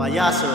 Payaso.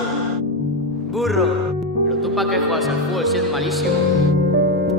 Burro. Pero tú para qué juegas al fútbol si es malísimo.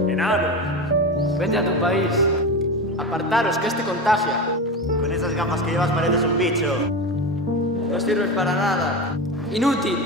Enano. Vete a tu país. Apartaros, que este contagia. Con esas gafas que llevas pareces un bicho. No sirves para nada. Inútil.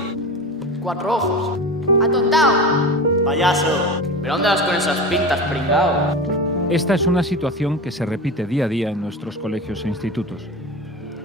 Cuatro ojos. Atontao. Payaso. ¿Pero dónde vas con esas pintas, pringao? Esta es una situación que se repite día a día en nuestros colegios e institutos.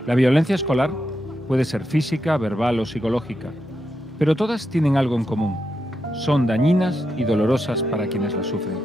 La violencia escolar puede ser física, verbal o psicológica, pero todas tienen algo en común. Son dañinas y dolorosas para quienes las sufren.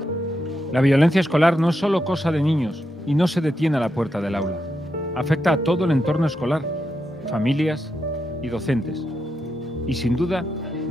La violencia escolar no es solo cosa de niños y no se detiene a la puerta del aula. Afecta a todo el entorno escolar, familias y docentes. Y sin duda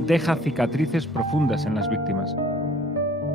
deja cicatrices profundas en las víctimas.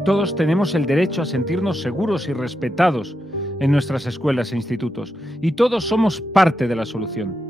Todos tenemos el derecho a sentirnos seguros y respetados en nuestras escuelas e institutos, y todos somos parte de la solución.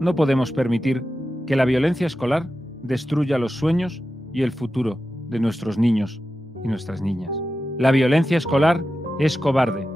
No podemos permitir que la violencia escolar destruya los sueños y el futuro de nuestros niños y nuestras niñas. La violencia escolar es cobarde.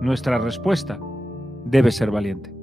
Nuestra respuesta debe ser valiente.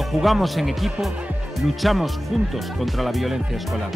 Cuando jugamos en equipo, luchamos juntos contra la violencia escolar.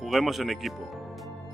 Juguemos en equipo,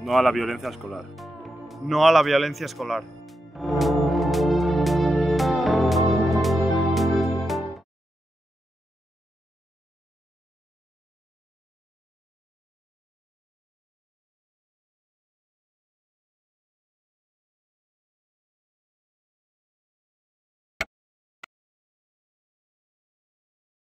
no a la violencia escolar. No a la violencia escolar.